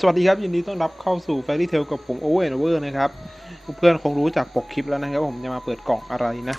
สวัสดีครับ ยินดีต้อนรับเข้าสู่ Fairy Tail กับผม Over and Over นะครับ เพื่อนคงรู้จากปกคลิปแล้วนะครับ ผมจะมาเปิดกล่องอะไรนะ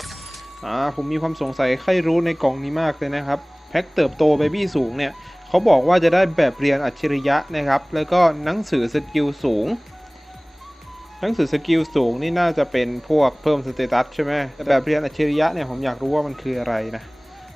อ่าผมมีความสงสัยใครรู้ในกล่องนี้มากเลยนะครับ แพ็คเติบโตเบบี้สูงเนี่ยเขาบอกว่าจะได้แบบเรียนอัจฉริยะนะครับ แล้วก็หนังสือสกิลสูง หนังสือสกิลสูงนี่น่าจะเป็นพวกเพิ่มสเตตัสใช่ไหมแต่แบบเรียนอัจฉริยะเนี่ยผมอยากรู้ว่ามันคืออะไรนะ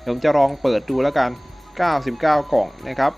เดี๋ยวผมจะลองเปิดดูแล้วกัน 99 กล่องนะครับ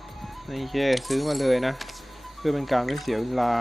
นี่โอเคซื้อมาเลยนะ พื่อเป็นการไม่เสียเวลา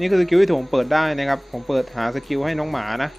นี่คือสกิลที่ผมเปิดได้นะครับ ผมเปิดหาสกิลให้น้องหมานะ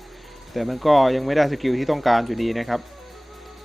แต่มันก็ยังไม่ได้สกิลที่ต้องการอยู่ดีนะครับ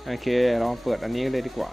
โอเคเราเปิดอันนี้เลยดีกว่า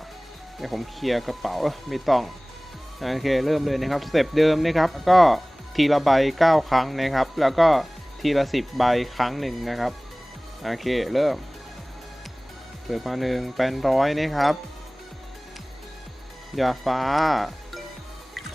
เดี๋ยวผมเคลียร์กระเป๋าไม่ต้อง โอเคเริ่มเลยนะครับสเต็ปเดิมนะครับ ก็ทีละใบ9 ครั้งนะครับ แล้วก็ทีละ 10 ใบครั้งหนึ่งนะครับ โอเคเริ่มเปิดมาหนึ่งเป็นร้อยนะครับยาฟ้า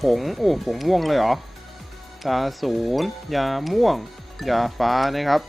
ผง โอ้ผงม่วงเลยเหรอ ตาศูนย์ยาม่วง ยาฟ้านะครับ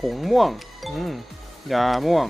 ผงม่วง อืมยาม่วง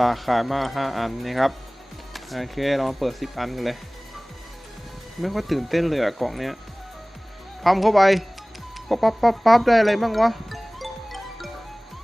ราคามาห้าอันนะครับ โอเค เรามาเปิดสิบอันกันเลย ไม่ค่อยตื่นเต้นเลยอะกล่องเนี้ยพัมเข้าไปปั๊บปั๊บปั๊บปั๊บได้อะไรบ้างวะ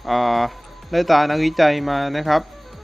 อ่า ได้ตานักวิจัยมานะครับ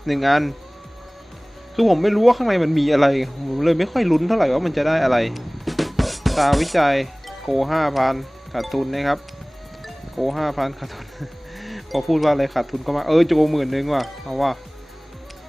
หนึ่งอันคือผมไม่รู้ว่าข้างในมันมีอะไร ผมเลยไม่ค่อยลุ้นเท่าไหร่ว่ามันจะได้อะไร ตาวิจัยโกห้าพันขาดทุนนะครับ โกห้าพันขาดทุน พอพูดว่าอะไรขาดทุนก็มาเออโจหมื่นนึงว่ะเอาว่า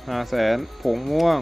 ห้าแสนผงม่วง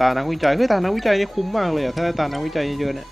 ตานักวิจัยเฮ้ยตานักวิจัยนี่คุ้มมากเลยอะถ้าได้ตานักวิจัยเยอะๆเนี่ย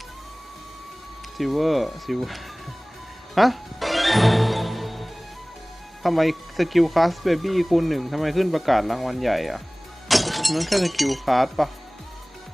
ซิลเวอร์ซิลฮะทำไมสกิลคลาสเบบี้คูณหนึ่งทำไมขึ้นประกาศรางวัลใหญ่อะมันแค่สกิลคลาสปะ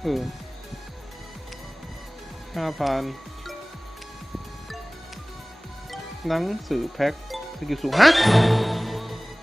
เออ ห้าพันหนังสือแพ็คสกิลสูงฮะ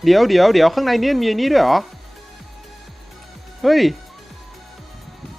เดี๋ยวเดี๋ยวเดี๋ยวข้างในนี้มีอันนี้ด้วยเหรอ เฮ้ย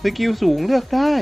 สกิลสูงเลือกได้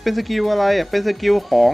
เป็นสกิลอะไรอะ เป็นสกิลของ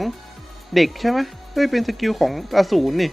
เด็กใช่ไหมเฮ้ย เป็นสกิลของอสูรนี่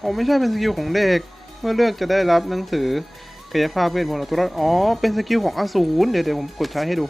อ๋อไม่ใช่เป็นสกิลของเด็ก เมื่อเลือกจะได้รับหนังสือ กายภาพเวทมนต์ตัวรอดอ๋อ เป็นสกิลของอสูร เดี๋ยวเดี๋ยวผมกดใช้ให้ดู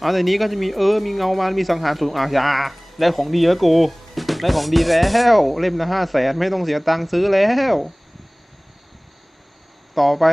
อ๋อในนี้ก็จะมีเออ มีเงามัน มีสังหารสูงอะอยาได้ของดีแล้วกู ได้ของดีแล้ว เล่มละห้าแสนไม่ต้องเสียตังค์ซื้อแล้ว ต่อไป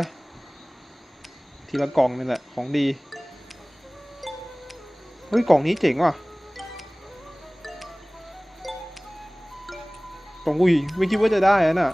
ทีละกล่องนี่แหละ ของดี เฮ้ย กล่องนี้เจ๋งว่ะกล่องอุ้ย ไม่คิดว่าจะได้อะน่ะ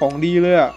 ของดีเลยอะ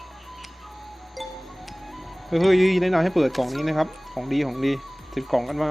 เฮ้ยแนะนำให้เปิดกล่องนี้นะครับ ของดีของดีติดกล่องกันมา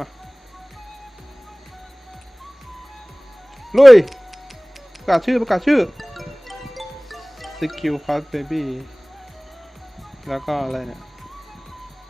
ลุยประกาศชื่อประกาศชื่อสกิลคัสเบบี้แล้วก็อะไรเนี่ย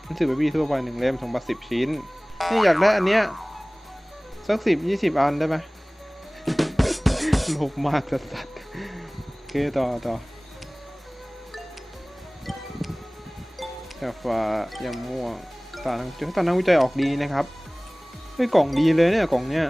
หนังสือเบบี้ทั่วไปหนึ่งเล่มสองบาทสิบชิ้น นี่อยากได้อันเนี้ยสักสิบยี่สิบอันได้ไหมโลภมากสัสๆโอเคต่อต่อาฟ้ายำม่วงตานังเจอตานักวิจัยออกดีนะครับเฮ้ยกล่องดีเลยเนี่ยกล่องเนี้ย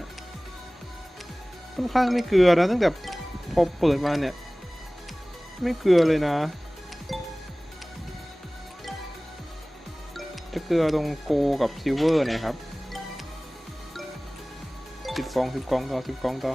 ค่อนข้างไม่เกลือนะตั้งแต่พอเปิดมาเนี่ย ไม่เกลือเลยนะ จะเกลือตรงโกกับซิลเวอร์เนี่ยครับสิบกล่องสิบกล่องต่อสิบกล่องต่อ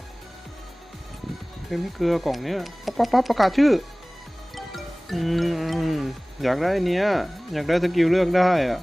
เฮ้ยไม่เกลือกล่องเนี้ยปั๊บปั๊บปั๊บประกาศชื่อ อืม อยากได้เนี้ย อยากได้สกิลเลือกได้อะ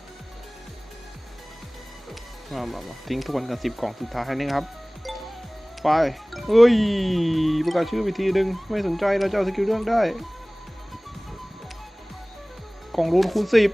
มามามาทิ้งทวนกันสิบกล่องสุดท้ายนี่ครับ ไปเอ้ย ประกาศชื่อไปทีนึง ไม่สนใจเราจะเอาสกิลเลือกได้ กล่องรูนคูณสิบ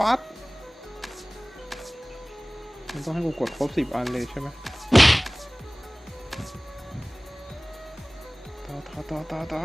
ปั๊บมันต้องให้กูกดครบสิบอันเลยใช่ไหมต่อต่อต่อต่อต่อ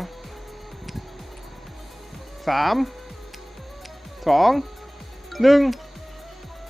สาม สองหนึ่ง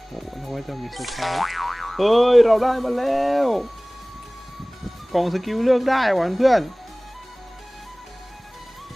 โอ้โหนึกว่าจะมีสุดท้ายเฮ้ย เราได้มาแล้ว กล่องสกิลเลือกได้หวานเพื่อน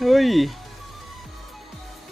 เฮ้ย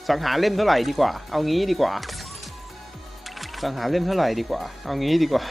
สังหารเล่มเท่าไหร่ดีกว่า เอางี้ดีกว่า สังหารเล่มเท่าไหร่ดีกว่า เอางี้ดีกว่า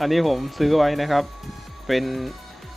อันนี้ผมซื้อไว้นะครับ เป็น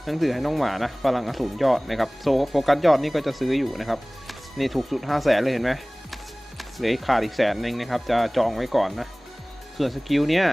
หนังสือให้น้องหมานะพลังอสูรยอดนะครับ โซโฟกัสยอดนี่ก็จะซื้ออยู่นะครับ นี่ถูกสุด 5 0 0แสนเลยเห็นไหม เหลือขาดอีกแสนหนึ่งนะครับ จะจองไว้ก่อนนะ ส่วนสกิลเนี้ย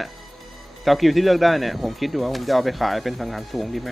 สกิลที่เลือกได้เนี่ย ผมคิดดูว่าผมจะเอาไปขายเป็นสังหารสูงดีไหม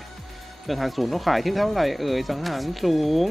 สังหารสูงต้องขายที่เท่าไหร่เอ่ย สังหารสูง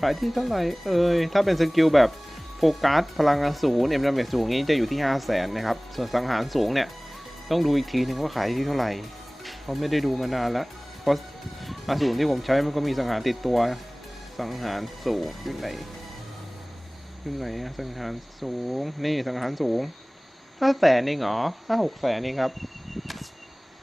ขายที่เท่าไหร่เอ่ย ถ้าเป็นสกิลแบบโฟกัสพลังงานสูงเอ็มดาเมจสูงนี้จะอยู่ที่5 0 0แสนนะครับ ส่วนสังหารสูงเนี่ยต้องดูอีกทีนึงว่าขายที่เท่าไหร่เพราะไม่ได้ดูมานานล้วเพราะอาสูรที่ผมใช้มันก็มีสังหารติดตัวสังหารสูงอยู่ไหน อยู่ไหนะสังหารสูง นี่สังหารสูงห้าแสนเองเหรอห้าหกแสนเองครับ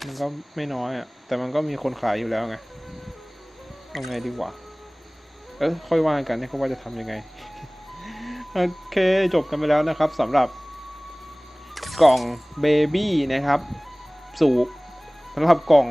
มันก็ไม่น้อยอะแต่มันก็มีคนขายอยู่แล้วไงเอาไงดีกวะเออค่อยว่ากันนะเขาว่าจะทำยังไง โอเคจบกันไปแล้วนะครับสำหรับกล่องเบบี้นะครับ สูงสำหรับกล่อง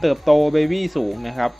เติบโตเบบี้สูงนะครับ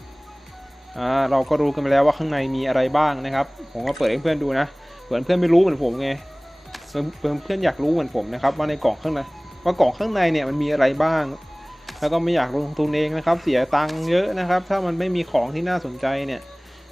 อ่าเราก็รู้กันไปแล้วว่าข้างในมีอะไรบ้างนะครับ ผมก็เปิดให้เพื่อนดูนะเผื่อเพื่อนไม่รู้เหมือนผมไงเพื่อนเพื่อนอยากรู้เหมือนผมนะครับ ว่าในกล่องข้างในว่ากล่องข้างในเนี่ยมันมีอะไรบ้าง แล้วก็ไม่อยากลงทุนเองนะครับ เสียตังค์เยอะนะครับ ถ้ามันไม่มีของที่น่าสนใจเนี่ย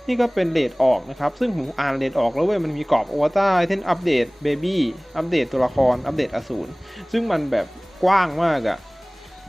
นี่ก็เป็นเลดออกนะครับ ซึ่งผมอ่านเลดออกแล้วเว้ยมันมีกรอบโอวตารเทนอัปเดตเบบี้อัปเดตตัวละครอัปเดตอสูรซึ่งมันแบบกว้างมากอะ่ะ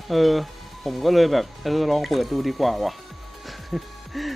เออผมก็เลยแบบเออลองเปิดดูดีกว่าว่ะ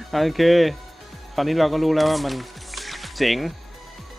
โอเค คราวนี้เราก็รู้แล้วว่ามันเจ๋ง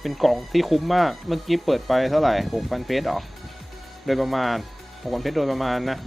เป็นกล่องที่คุ้มมาก เมื่อกี้เปิดไปเท่าไหร่6,000เพชรหรอ โดยประมาณ6,000เพชรโดยประมาณนะ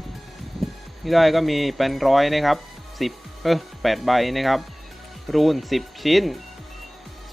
ที่ได้ก็มีเป็นร้อยนะครับ10เออ8ใบนะครับ รูน10ชิ้น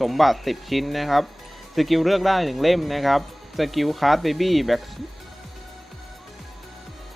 สมบัติ10ชิ้นนะครับ สกิลเลือกได้1เล่มนะครับ สกิลคลาสเบบี้แบบ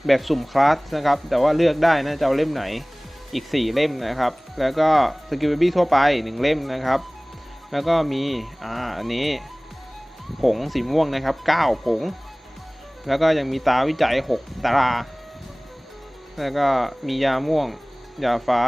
แบบสุ่มคลาสนะครับ แต่ว่าเลือกได้นะจะเอาเล่มไหน อีก 4 เล่มนะครับ แล้วก็สกิลเบบี้ทั่วไป 1 เล่มนะครับ แล้วก็มีอ่าอันนี้ผงสีม่วงนะครับ 9 ผง แล้วก็ยังมีตาวิจัย 6 ตารา แล้วก็มียาม่วง ยาฟ้า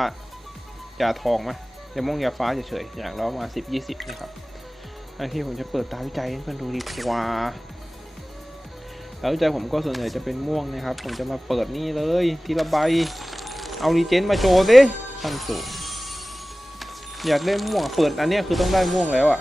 ยาทองไหมยาม่วงยาฟ้าเฉยๆอย่างเรามา 10 20 นะครับ อันที่ผมจะเปิดตาวิจัยให้เพื่อนดูดีกว่าตาวิจัยผมก็ส่วนใหญ่จะเป็นม่วงนะครับ ผมจะมาเปิดนี่เลยทีละใบ เอารีเจนมาโชว์ดิขั้นสูง อยากได้ม่วง เปิดอันนี้คือต้องได้ม่วงแล้วอะ่ะ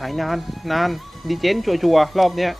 หายนาน นานรีเจนชัวร์รอบเนี้ย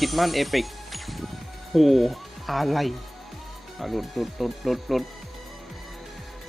กิดมั่นเอพิกโหอะไรอะหลุดหลุดหลุดหลุดหลุด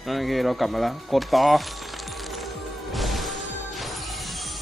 โอเค เรากลับมาแล้ว กดต่อ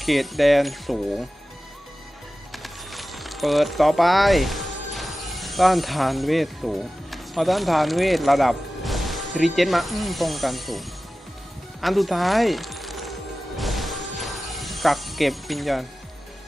เขตแดนสูง เปิดต่อไป ต้านทานเวทสูง เอาต้านทานเวทระดับ รีเจนมา อืมป้องกันสูง อันสุดท้าย กักเก็บวิญญาณ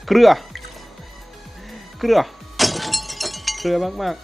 เกลือ เกลือ เกลือมาก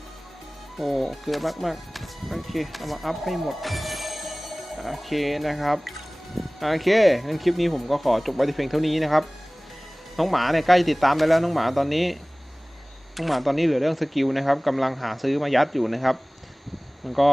ๆ โอ้ เกลือมากๆ โอเค เอามาอัพให้หมด โอเคนะครับ โอเค งั้นคลิปนี้ผมก็ขอจบไว้ที่เพียงเท่านี้นะครับ น้องหมาเนี่ยใกล้จะติดตามไปแล้วน้องหมาตอนนี้น้องหมาตอนนี้เหลือเรื่องสกิลนะครับกำลังหาซื้อมายัดอยู่นะครับ มันก็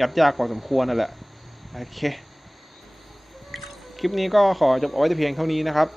ยัดยากพอสมควรนั่นแหละ โอเค คลิปนี้ก็ขอจบเอาไว้แต่เพียงเท่านี้นะครับ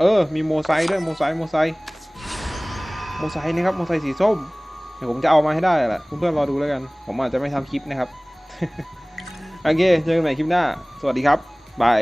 เออ มีโมไซค์ด้วยโมไซค์โมไซค์โมไซค์นะครับโมไซค์สีส้ม เดี๋ยวผมจะเอามาให้ได้แหละเพื่อนๆรอดูแล้วกัน ผมอาจจะไม่ทำคลิปนะครับ โอเค เจอกันใหม่คลิปหน้า สวัสดีครับ บาย